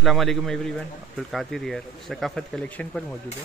अस्सलाम एवरीवन अब्दुल कादिर यार सकाफत कलेक्शन पर मौजूद है।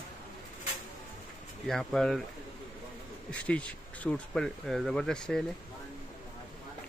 यहाँ पर स्टिच सूट्स पर ज़बरदस्त सेल है।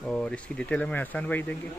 और इसकी डिटेल हमें हसन भाई देंगे।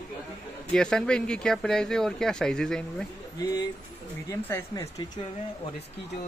ये हसन भाई इनकी क्या प्राइस है और क्या साइजेज है इनमें? ये मीडियम साइज़ में स्टिच हुए हैं और इसकी जो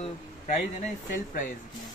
प्राइस है ना सेल प्राइस में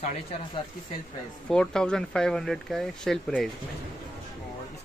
साढ़े चार हज़ार की sale price four thousand five hundred का है सेल प्राइस में।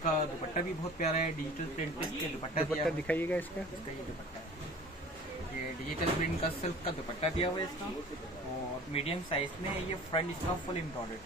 इसका दुपट्टा भी बहुत प्यारा है डिजिटल प्रिंट के दुपट्टा दुपट्टा दिखाइएगा इसका। इसका ये दुपट्टा। है ये डिजिटल प्रिंट का सिल्क का दुपट्टा दिया हुआ है इसका। और मीडियम साइज़ में ये फ्रंट इसका फुल एम्ब्रॉयडर्ड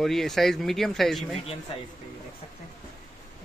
और ये साइज़ मीडियम साइज़ में? मीडियम साइज़ पे देख सकते हैं।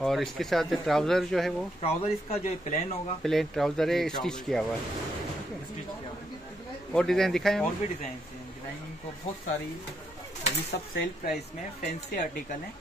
और इसके साथ ट्राउज़र जो है वो? ट्राउज़र इसका जो है प्लेन होगा। प्लेन ट्राउज़र है स्टिच किया हुआ है। स्टिच किया हुआ और डिज़ाइन दिखाएँ और भी डिज़ाइन डिज़ाइन को बहुत सारी ये सब सेल प्राइस में फैंसी आर्टिकल है।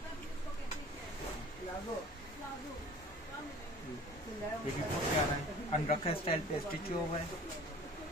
अनरखा स्टाइल पे स्टिच हुआ है।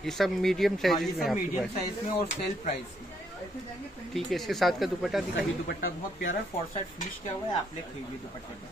ये सब मीडियम हाँ, साइज़ में मीडियम साइज़ में और सेल प्राइस में। ठीक है इसके साथ का दुपट्टा अभी दिखाइए। दुपट्टा बहुत प्यारा है। फोर साइड फिनिश किया हुआ है। आप ले खरीदिए दुपट्टे का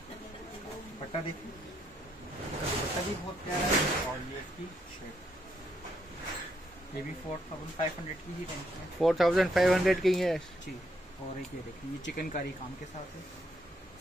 दुपट्टा देखिए। दुपट्टा भी बहुत प्यारा है। और ये इसकी शेप ये भी फोर थाउज़ेंड फाइव हंड्रेड की ही रेंज में। फोर थाउज़ेंड फाइव हंड्रेड की है जी और एक ये देखिए ये चिकनकारी काम के साथ है।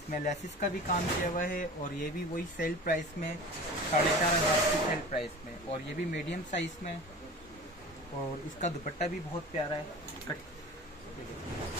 इसमें लेसिस का भी काम किया हुआ है और ये भी वही सेल प्राइस में साढ़े चार हज़ार की सेल प्राइस में और ये भी मीडियम साइज़ में। और इसका दुपट्टा भी बहुत प्यारा है। कट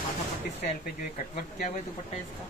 माथा पट्टी स्टाइल पे जो है कटवर्क किया हुआ है दुपट्टा इसका।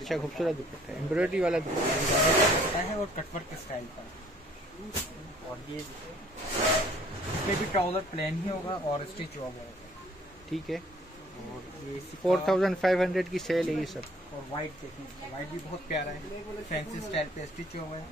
अच्छा खूबसूरत दुपट्टा है एम्ब्रॉयडरी वाला दुपट्टा दुपट्टा है और कटवर्क स्टाइल का और ये इसमें भी ट्राउज़र प्लेन ही होगा और स्टिच हुआ हुआ होगा। ठीक है। और ये फोर थाउज़ेंड फाइव हंड्रेड की सेल है ये सब। और वाइट देखिए वाइट भी बहुत प्यारा है। फैंसी स्टाइल पे स्टिच हुआ है।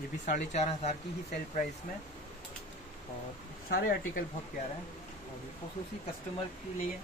ये भी साढ़े चार हज़ार की ही सेल प्राइस में। और सारे आर्टिकल बहुत प्यारा है। और ये खसूसी कस्टमर के लिए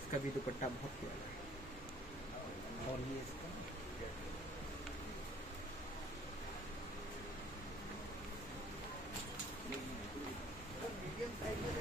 इसका भी दुपट्टा बहुत प्यारा है। और ये इसका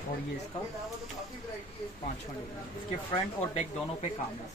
और ये इसका पाँच मिनट इसके फ्रंट और बैक दोनों पे काम है।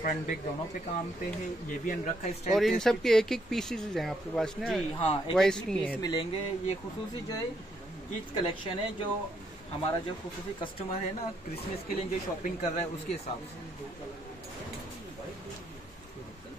फ्रंट बैक दोनों पे काम पे है। ये भी अनरखा स्टाइल और इन सब के एक एक पीसेस हैं आपके पास ना? जी हाँ एक एक पीस मिलेंगे। ये खसूसी जो है किड्स कलेक्शन है जो हमारा जो खसूसी कस्टमर है ना क्रिसमस के लिए जो शॉपिंग कर रहा है उसके हिसाब से।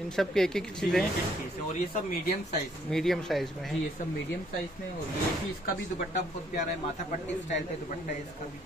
इन सब के एक एक चीज़ें है। और ये सब मीडियम साइज़ मीडियम साइज़ में है। ये सब मीडियम साइज़ में और ये भी इसका भी दुपट्टा बहुत प्यारा है। माथा पट्टी स्टाइल पे दुपट्टा है इसका भी।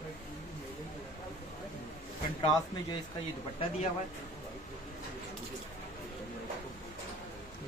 कंट्रास्ट में जो इसका ये दुपट्टा दिया हुआ है।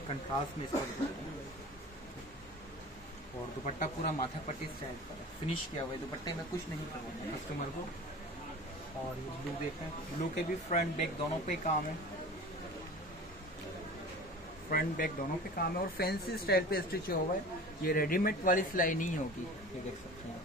कंट्रास्ट में इसका और दुपट्टा पूरा माथा पट्टी स्टाइल पर है। फिनिश किया हुआ है। दुपट्टे में कुछ नहीं करवाना कस्टमर को। और ये ब्लू देखें ब्लू के भी फ्रंट बैक दोनों पे काम है। फ्रंट बैक दोनों पे काम है और फैंसी स्टाइल पे स्टिच हुआ है। ये रेडीमेड वाली सिलाई नहीं होगी। ये देख सकते हैं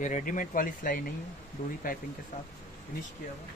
ये रेडीमेड वाली सिलाई नहीं है डोरी पाइपिंग के साथ फिनिश किया हुआ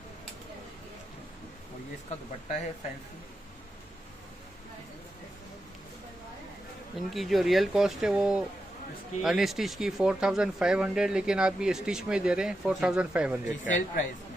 और ये इसका दुपट्टा है फैंसी इनकी जो रियल कॉस्ट है वो अनस्टिच की फोर थाउज़ेंड फाइव हंड्रेड लेकिन आप ये स्टिच में दे रहे हैं four thousand five hundred sale price में।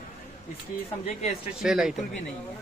इसकी समझे कि Sale बिल्कुल भी नहीं है।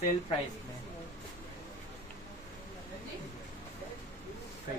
सेल प्राइस में सही है। ये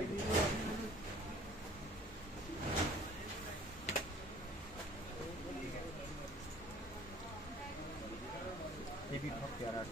भी बहुत प्यारा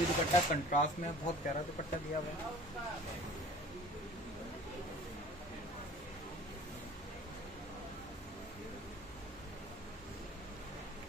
दुपट्टा कंट्रास्ट में बहुत प्यारा दुपट्टा दिया हुआ है।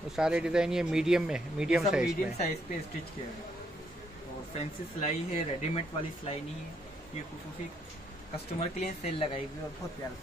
वो सारे डिज़ाइन ये मीडियम में मीडियम साइज़ मीडियम साइज़ पे स्टिच किया है। फैंसी सिलाई है, रेडीमेड वाली सिलाई नहीं है। ये खसूसी कस्टमर के लिए सेल लगाई हुई है और बहुत प्यारा।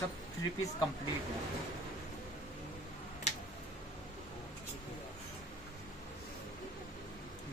सब थ्री पीस कंप्लीट है।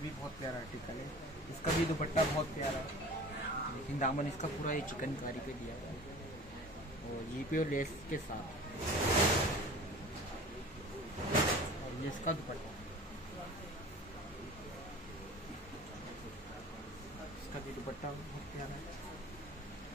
भी बहुत प्यारा आर्टिकल है। इसका भी दुपट्टा बहुत प्यारा। है लेकिन दामन इसका पूरा ये चिकनकारी पे दिया हुआ है। और ये पे लेस के साथ। और ये इसका दुपट्टा। भी दुपट्टा बहुत प्यारा है।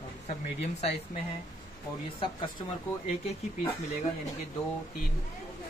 और सब मीडियम साइज़ में है और ये सब कस्टमर को एक एक ही पीस मिलेगा यानी कि दो तीन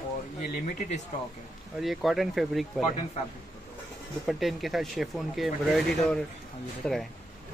और ये लिमिटेड स्टॉक है। और ये कॉटन फैब्रिक पर कॉटन है। फैब्रिक दुपट्टे इनके साथ शेफोन के एम्ब्रॉयडेड और हाँ, तरह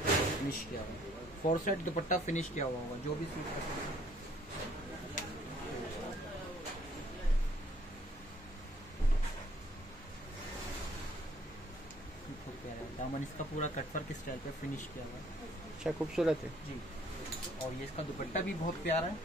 फिनिश किया हुआ फोर सेट दुपट्टा फिनिश किया हुआ होगा जो भी सूट का बहुत प्यारा है। दामन इसका पूरा कटवर्क स्टाइल पे फिनिश किया हुआ है। अच्छा खूबसूरत है। जी। और ये इसका दुपट्टा भी बहुत प्यारा है।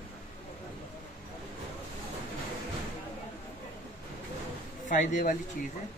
फ़ायदे वाली चीज़ है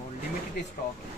और लिमिटेड स्टॉक है।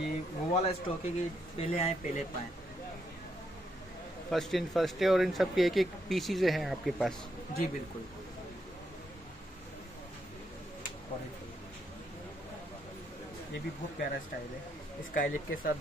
ये वो वाला स्टॉक है कि पहले आए पहले पाए। फ़र्स्ट इन फ़र्स्ट है और इन सब के एक एक पीसीज हैं आपके पास। जी बिल्कुल। और ये भी बहुत प्यारा स्टाइल है। स्काईलिप के साथ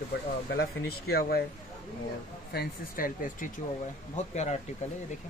गला फिनिश किया हुआ है और फैंसी स्टाइल पे स्टिच हुआ हुआ है। बहुत प्यारा आर्टिकल है, ये देखें।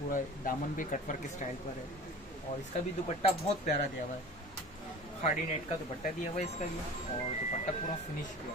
पूरा दामन भी कटवर्क स्टाइल पर है। और इसका भी दुपट्टा बहुत प्यारा दिया हुआ है। खाड़ी नेट का दुपट्टा दिया हुआ है इसका भी। और दुपट्टा पूरा फिनिश किया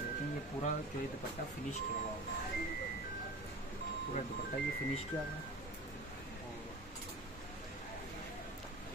लेकिन ये पूरा जो ये दुपट्टा फिनिश किया हुआ है। पूरा दुपट्टा ये फिनिश किया हुआ है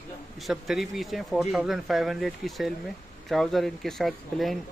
ये सब थ्री पीस हैं फोर थाउज़ेंड फाइव हंड्रेड की सेल में। ट्राउज़र इनके साथ प्लेन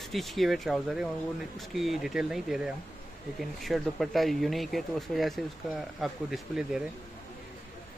स्टिच किए हुए ट्राउज़र है और वो उसकी डिटेल नहीं दे रहे हम। लेकिन शर्ट दुपट्टा यूनिक है तो उस वजह से उसका आपको डिस्प्ले दे रहे हैं।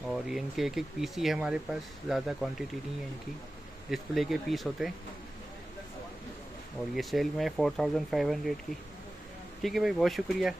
और ये इनके एक एक पीस ही है हमारे पास ज़्यादा क्वांटिटी नहीं है इनकी। डिस्प्ले के पीस होते हैं। और ये सेल में फोर थाउज़ेंड फाइव हंड्रेड की। ठीक है भाई बहुत शुक्रिया।